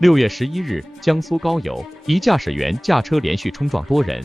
六月十一日，江苏高邮一驾驶员驾车连续冲撞多人。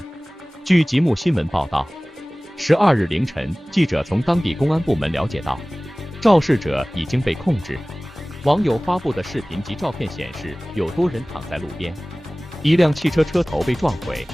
据吉木新闻报道，十二日凌晨，记者从当地公安部门了解到，肇事者已经被控制。网友发布的视频及照片显示，有多人躺在路边，一辆汽车车头被撞毁。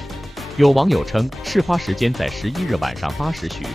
有网友称，事发时间在十一日晚上八时许。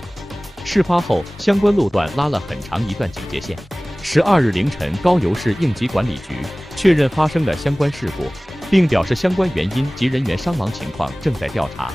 事发后，相关路段拉了很长一段警戒线。十二日凌晨，高邮市应急管理局确认发生了相关事故，并表示相关原因及人员伤亡情况正在调查。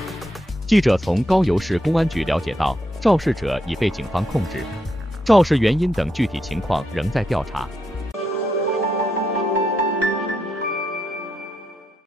记者从高邮市公安局了解到，肇事者已被警方控制，肇事原因等具体情况仍在调查。